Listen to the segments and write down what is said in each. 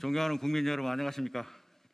존경하는 국민 여러분 안녕하십니까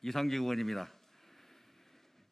이상직 의원입니다.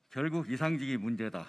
결국 이상직이 문제다.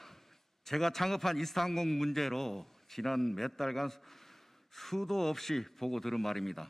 제가 창업한 이스타항공 문제로 지난 몇 달간 수도 없이 보고 들은 말입니다.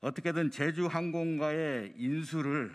어떻게든 제주항공과의 인수를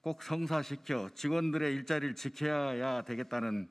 꼭 성사시켜 직원들의 일자리를 지켜야 되겠다는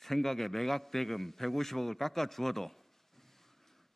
생각에 매각대금 150억을 깎아 주어도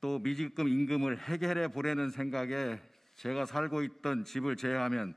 또 미지급 임금을 해결해 보려는 생각에 제가 살고 있던 집을 제외하면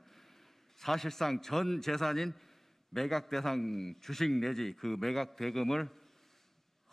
사실상 전 재산인 매각 대상 주식 내지 그 매각 대금을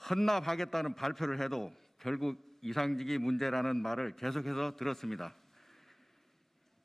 헌납하겠다는 발표를 해도 결국 이상직이 문제라는 말을 계속해서 들었습니다.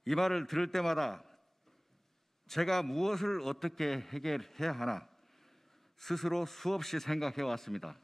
이 말을 들을 때마다 제가 무엇을 어떻게 해결해야 하나 스스로 수없이 생각해 왔습니다.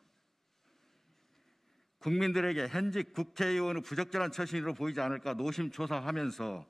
국민들에게 현직 국회의원의 부적절한 처신으로 보이지 않을까 노심초사하면서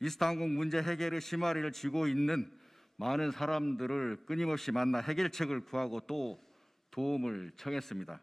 이스타항공 문제 해결의 심화리를 쥐고 있는 많은 사람들을 끊임없이 만나 해결책을 구하고 또 도움을 청했습니다.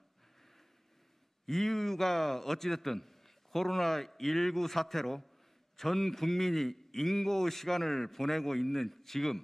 이유가 어찌됐든 코로나19 사태로 전 국민이 인고 시간을 보내고 있는 지금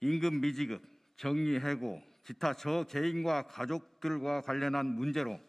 임금 미지급, 정리해고, 기타 저 개인과 가족들과 관련한 문제로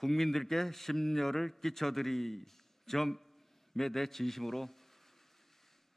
국민들께 심려를 끼쳐드리 점에 대해 진심으로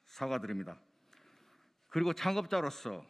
사과드립니다. 그리고 창업자로서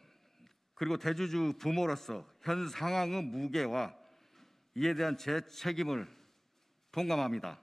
그리고 대주주 부모로서 현 상황의 무게와 이에 대한 제 책임을 동감합니다.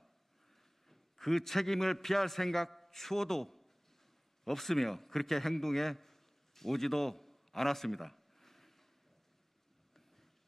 그 책임을 피할 생각 추호도 없으며 그렇게 행동해 오지도 않았습니다.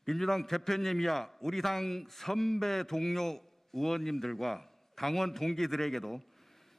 민주당 대표님이야 우리 당 선배 동료 의원님들과 당원 동기들에게도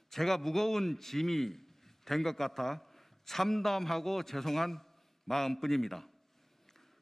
제가 무거운 짐이 된 것 같아 참담하고 죄송한 마음뿐입니다.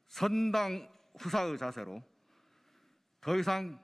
선당 후사의 자세로 더 이상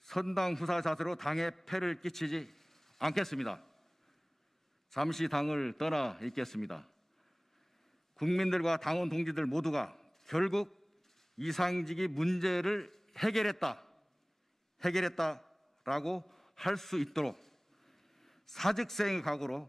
선당 후사 자세로 당에 폐를 끼치지 않겠습니다. 잠시 당을 떠나 있겠습니다. 국민들과 당원 동지들 모두가 결국 이상직이 문제를 해결했다, 해결했다라고 할 수 있도록 사직생의 각오로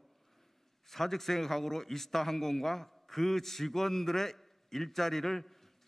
사직생의 각오로 이스타 항공과 그 직원들의 일자리를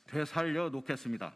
되살려 놓겠습니다.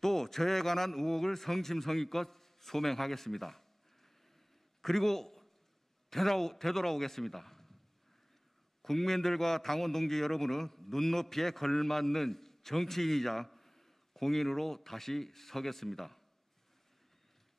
또 저에 관한 의혹을 성심성의껏 소명하겠습니다. 그리고 되돌아오 겠습니다. 국민들과 당원 동지 여러분의 눈높이에 걸맞는 정치인이자 공인으로 다시 서겠습니다.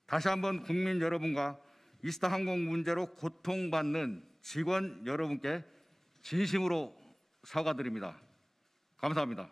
다시 한번 국민 여러분과 이스타 항공 문제로 고통받는 직원 여러분께 진심으로 사과드립니다. 감사합니다.